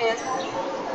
is,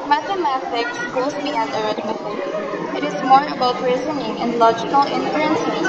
mathematics goes beyond arithmetic. It is more about reasoning and logical inferences,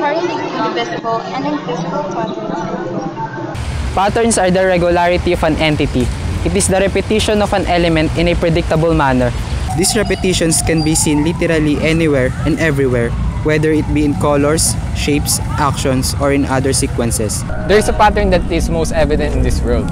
correlating visible and invisible patterns. Patterns are the regularity of an entity. It is the repetition of an element in a predictable manner. These repetitions can be seen literally anywhere and everywhere, whether it be in colors, shapes, actions, or in other sequences. There is a pattern that is most evident in this world.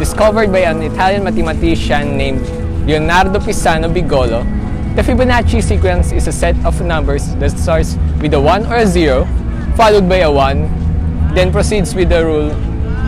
Discovered by an Italian mathematician named Leonardo Pisano Bigollo, the Fibonacci sequence is a set of numbers that starts with a 1 or a 0, followed by a 1, then proceeds with the rule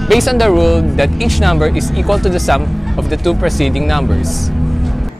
based on the rule that each number is equal to the sum of the two preceding numbers.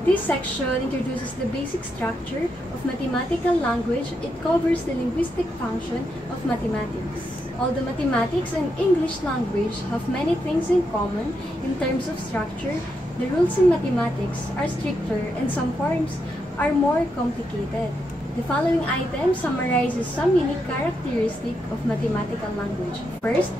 This section introduces the basic structure of mathematical language. It covers the linguistic function of mathematics. Although mathematics and English language have many things in common in terms of structure, the rules in mathematics are stricter and some forms are more complicated. The following item summarizes some unique characteristics of mathematical language. First,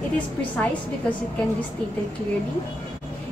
it is precise because it can be stated clearly.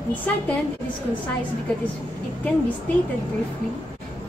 And second, it is concise because it can be stated briefly.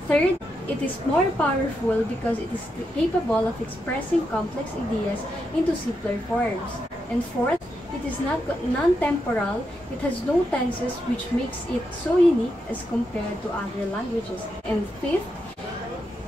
Third, it is more powerful because it is capable of expressing complex ideas into simpler forms. And fourth, it is not non-temporal, it has no tenses which makes it so unique as compared to other languages. And fifth,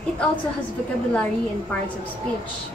it also has vocabulary and parts of speech.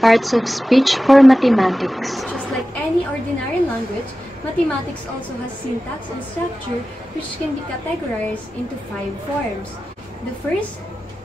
Parts of speech for mathematics. Just like any ordinary language, mathematics also has syntax and structure which can be categorized into five forms. The first,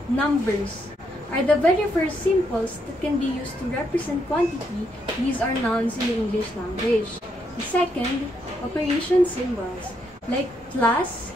numbers, are the very first symbols that can be used to represent quantity. These are nouns in the English language. The second, operation symbols, like plus,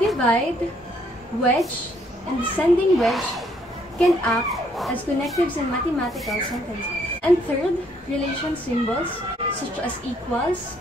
divide, wedge, and descending wedge can act as connectives in mathematical sentences. And third, relation symbols such as equals,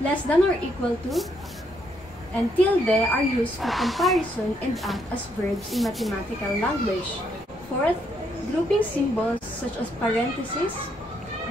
less than or equal to, and tilde are used for comparison and act as verbs in mathematical language. Fourth, grouping symbols such as parentheses,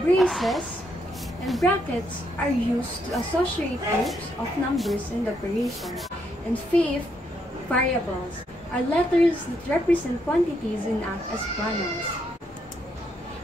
braces, and brackets are used to associate groups of numbers and operations. And fifth, variables are letters that represent quantities and act as pronouns.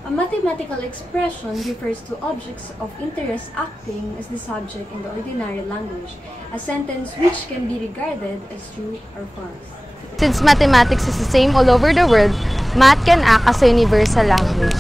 A mathematical expression refers to objects of interest acting as the subject in the ordinary language, a sentence which can be regarded as true or false. Since mathematics is the same all over the world, math can act as a universal language.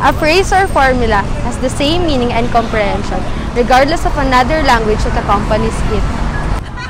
A phrase or formula has the same meaning and comprehension regardless of another language that accompanies it.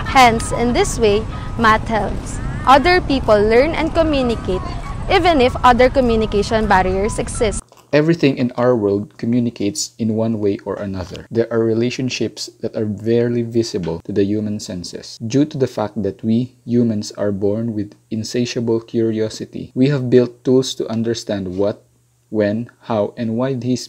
Hence, in this way, math helps other people learn and communicate even if other communication barriers exist. Everything in our world communicates in one way or another. There are relationships that are barely visible to the human senses. Due to the fact that we, humans, are born with insatiable curiosity, we have built tools to understand what, when, how, and why these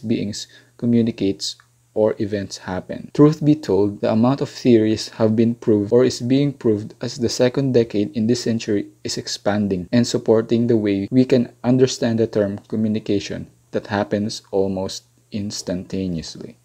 beings communicates or events happen. Truth be told, the amount of theories have been proved or is being proved as the second decade in this century is expanding and supporting the way we can understand the term communication that happens almost instantaneously.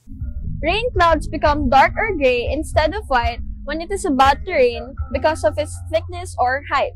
Rain clouds become dark or gray instead of white when it is about to rain because of its thickness or height.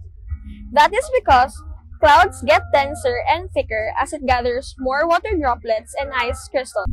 That is because clouds get denser and thicker as it gathers more water droplets and ice crystals.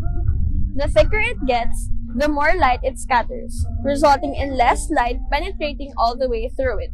The thicker it gets, the more light it scatters, resulting in less light penetrating all the way through it.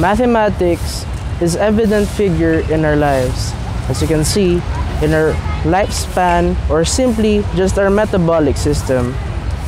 Mathematics is evident figure in our lives. As you can see, in our lifespan or simply just our metabolic system,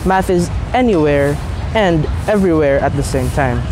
math is anywhere and everywhere at the same time.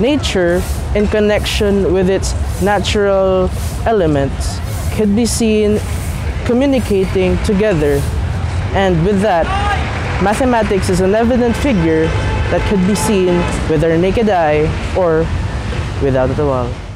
Nature, in connection with its natural elements, could be seen communicating together and with that, mathematics is an evident figure that could be seen with our naked eye or without a wall.